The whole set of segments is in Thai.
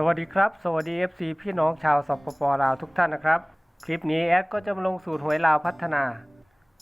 สวัสดีครับ สวัสดี FC พี่น้องชาวสปปลาวทุกท่านนะครับ คลิปนี้แอดก็จะมาลงสูตรหวยลาวพัฒนา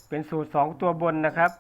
เป็นสูตร 2 ตัวบนนะครับ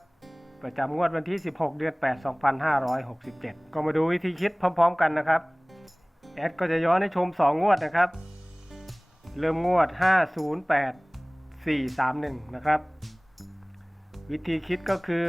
ประจำงวดวันที่ 16 เดือน 8 2567 ก็มาดูวิธีคิดพร้อมๆกันนะครับ แอดก็จะย้อนให้ชม 2 งวดนะครับ เริ่มงวด 508 431 นะครับ วิธีคิดก็คือ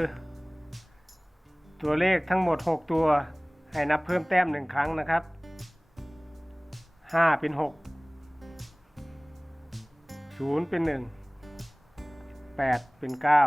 ตัวเลขทั้งหมด 6 ตัว ให้นับเพิ่มแต้ม 1 ครั้งนะครับ ห้าเป็นหกศูนย์เป็นหนึ่งแปดเป็นเก้า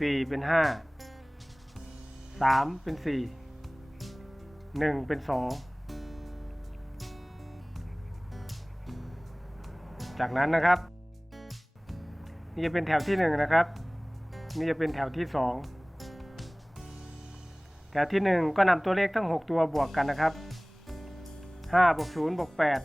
สี่เป็นห้าสามเป็นสี่หนึ่งเป็นสองจากนั้นนะครับ นี่จะเป็นแถวที่หนึ่งนะครับ นี่จะเป็นแถวที่สองแถวที่หนึ่งก็นำตัวเลขทั้งหกตัวบวกกันนะครับ ห้าบวกศูนย์บวกแปด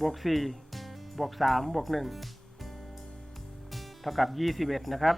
บวกสี่บวกสามบวกหนึ่งเท่ากับยี่สิบเอ็ดนะครับ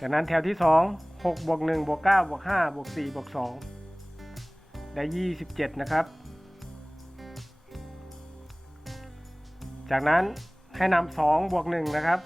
จากนั้นแถวที่สองหกบวกหนึ่งบวกเก้าบวกห้าบวกสี่บวกสองได้ยี่สิบเจ็ดนะครับ จากนั้นให้นำสองบวกหนึ่งนะครับ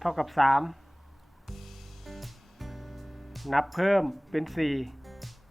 เท่ากับสาม นับเพิ่มเป็น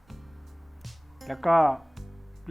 4 แล้วก็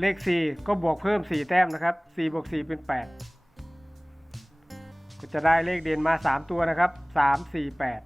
เลข 4 ก็บวกเพิ่ม 4 แต้มนะครับ4บวก4เป็น 8 ก็จะได้เลขเด่นมา 3 ตัวนะครับ 3 4 8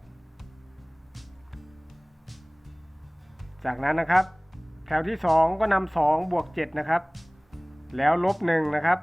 จากนั้นนะครับ แถวที่ 2 ก็นำ2บวก7นะครับ แล้วลบ1นะครับ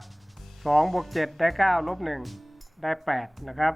2บวก7ได้ 9 ลบ 1 ได้ 8 นะครับ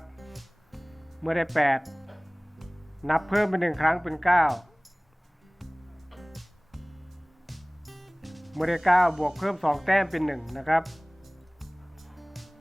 เมื่อได้ 8 นับเพิ่มเป็นหนึ่งครั้งเป็นเก้าเมื่อได้เก้าบวกเพิ่มสองแต้มเป็นหนึ่งนะครับ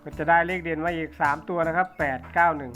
ก็จะได้เลขเด่นมาอีกสามตัวนะครับแปดเก้าหนึ่ง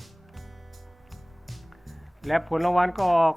และผลรางวัลก็ออก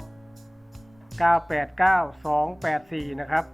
เก้าแปดเก้าสองแปดสี่นะครับ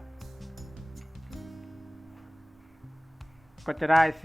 ก็จะได้ C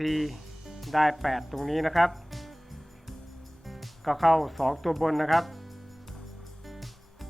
ได้ 8 ตรงนี้นะครับ ก็เข้า 2 ตัวบนนะครับ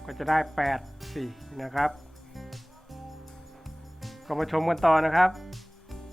ก็จะได้ 8 4 นะครับ ก็มาชมกันต่อนะครับ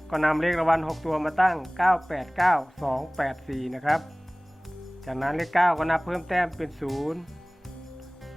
ก็นำเลขรางวัล 6 ตัวมาตั้ง 9 8 9 2 8 4 นะครับ จากนั้นเลข 9 ก็นับเพิ่มแต้มเป็น 0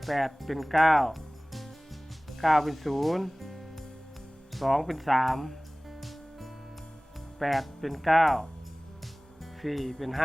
8 เป็น 9 9 เป็น 0 2 เป็น 3 8 เป็น 9 4 เป็น 5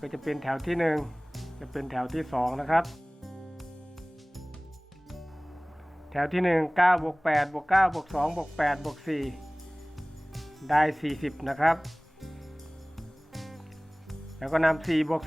ก็จะเป็นแถวที่ 1 จะเป็นแถวที่ 2 นะครับ แถวที่1 9บวก8บวก9บวก2บวก8บวก4ได้ 40 นะครับ แล้วก็นำ4บวก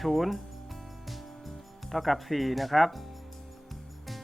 0เท่ากับ 4 นะครับ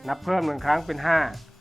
นับเพิ่มหนึ่งครั้งเป็น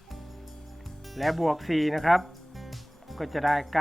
5 และบวก 4 นะครับ ก็จะได้ 9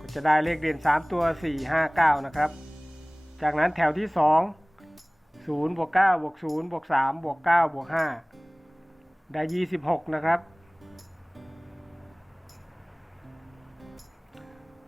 ก็จะได้เลขเด่น3 ตัว 4 5 9 นะครับ จากนั้นแถวที่ 2 0บวก9บวก0บวก3บวก9บวก5 ได้ 26 นะครับ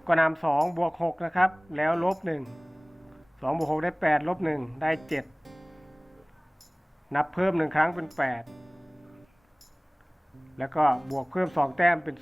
ก็นำ2บวก6นะครับ แล้วลบ 1 2บวก6ได้ 8 ลบ 1 ได้ 7 นับเพิ่ม 1 ครั้งเป็น 8 แล้วก็บวกเพิ่ม 2 แต้มเป็น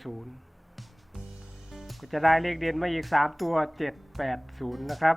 0 ก็จะได้เลขเด่นมาอีก 3 ตัว 7 8 0 นะครับ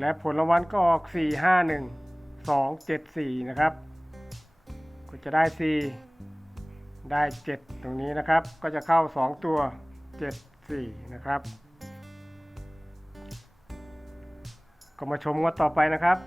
และผลรางวัลก็ออก 4 5 1 2 7 4 นะครับ ก็จะได้ 4 ได้ 7 ตรงนี้นะครับ ก็จะเข้า 2 ตัว 7 4 นะครับ ก็มาชมงวดต่อไปนะครับ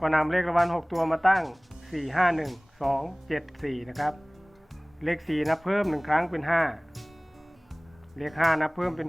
ก็นำเลขรางวัล6 ตัวมาตั้ง 4 5 1 2 7 4 นะครับ เลข 4 นับเพิ่ม 1 ครั้งเป็น 5 เลข 5 นับเพิ่มเป็น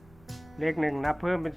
6 เลข 1 นับเพิ่มเป็น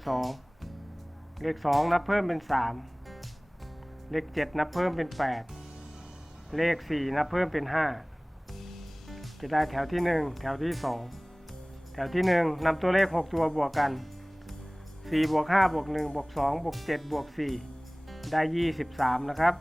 2 เลข 2 นับเพิ่มเป็น 3 เลข 7 นับเพิ่มเป็น 8 เลข 4 นับเพิ่มเป็น 5 จะได้แถวที่ 1 แถวที่ 2 แถวที่ 1นำตัวเลข 6 ตัวบวกกัน 4 บวก 5 บวก 1 บวก 2 บวก 7 บวก 4 ได้ 23 นะครับ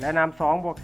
และนำ2บวก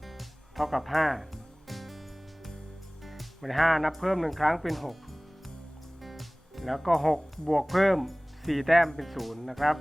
3 เท่ากับ5บวก5นับเพิ่ม 1 ครั้งเป็น 6 แล้วก็ 6 บวกเพิ่ม 4 แต้มเป็น 0 นะครับ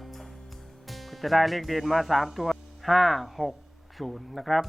ก็จะได้เลขเด่นมา 3 ตัว 5 6 0 นะครับ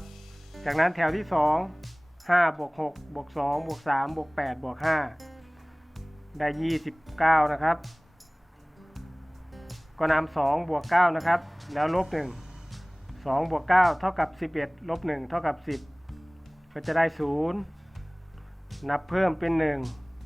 จากนั้นแถวที่ 2 5บวก6บวก2บวก3บวก8บวก5ได้ 29 นะครับ ก็นำ2บวก9นะครับ แล้วลบ 1 2บวก9เท่ากับ 11ลบ1เท่ากับ 10 ก็จะได้ 0 นับเพิ่มเป็น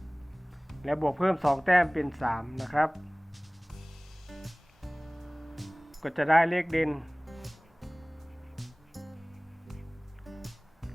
1 แล้วบวกเพิ่ม 2 แต้มเป็น 3 นะครับ ก็จะได้เลขเด่น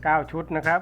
9 ชุดนะครับ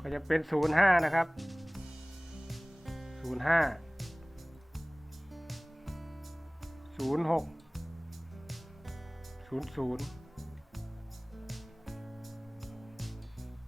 ก็จะเป็น 05 นะครับ 05 06 00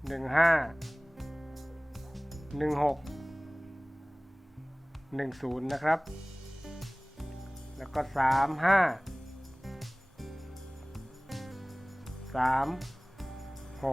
15 16 10 นะครับ แล้วก็ 35 3 6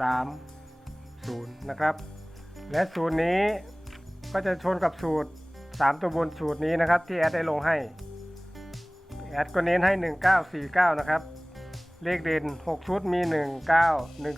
3 0 นะครับ และสูตรนี้ก็จะชนกับสูตร 3 ตัวบนสูตรนี้นะครับ ที่แอดได้ลงให้ แอดก็เน้นให้ 1949 นะครับ เลขเด่น 6 ชุดมี 19 10 11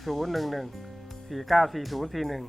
49 40 41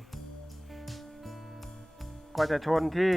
ก็จะชนที่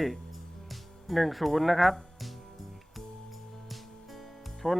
10 นะครับ ชน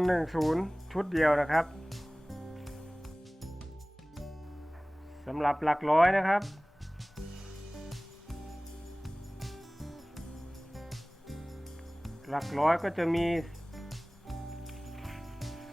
10 ชุดเดียวนะครับ สำหรับหลักร้อยนะครับ หลักร้อยก็จะมี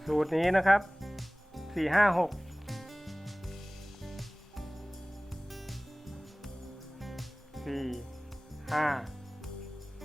สูตรนี้นะครับสี่ห้าหกสี่ห้า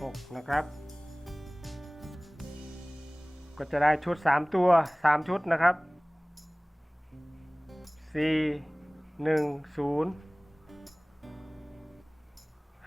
หกนะครับ ก็จะได้ชุดสามตัวสามชุดนะครับสี่ หนึ่งศูนย์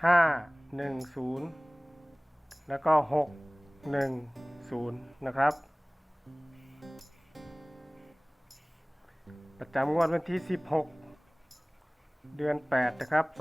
ห้าหนึ่งศูนย์แล้วก็หกหนึ่งศูนย์นะครับ ประจำงวดวันที่16เดือน8นะครับ2567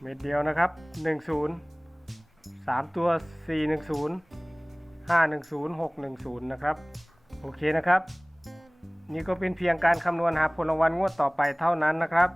เม็ดเดียวนะครับ10 3ตัว410 510 610นะครับ โอเคนะครับ นี่ก็เป็นเพียงการคำนวณหาผลรางวัลงวดต่อไปเท่านั้นนะครับ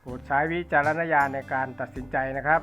โปรดใช้วิจารณญาณในการตัดสินใจนะครับ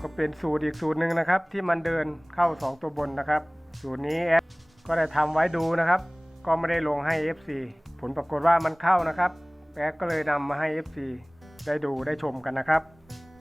ก็เป็นสูตรอีกสูตรหนึ่งนะครับ ที่มันเดินเข้า 2 ตัวบนนะครับ สูตรนี้แอดก็ได้ทำไว้ดูนะครับ ก็ไม่ได้ลงให้ FC ผลปรากฏว่ามันเข้านะครับแอดก็เลยนำมาให้ FC ได้ดูได้ชมกันนะครับ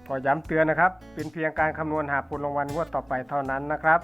ก็ย้ำเตือนนะครับ เป็นเพียงการคำนวณหาผลรางวัลงวดต่อไปเท่านั้นนะครับ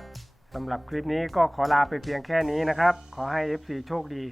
สำหรับคลิปนี้ก็ขอลาไปเพียงแค่นี้นะครับ ขอให้ FC โชคดี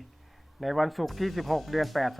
ในวันศุกร์ที่ 16 เดือน 8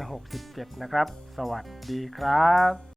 2567 นะครับ สวัสดีครับ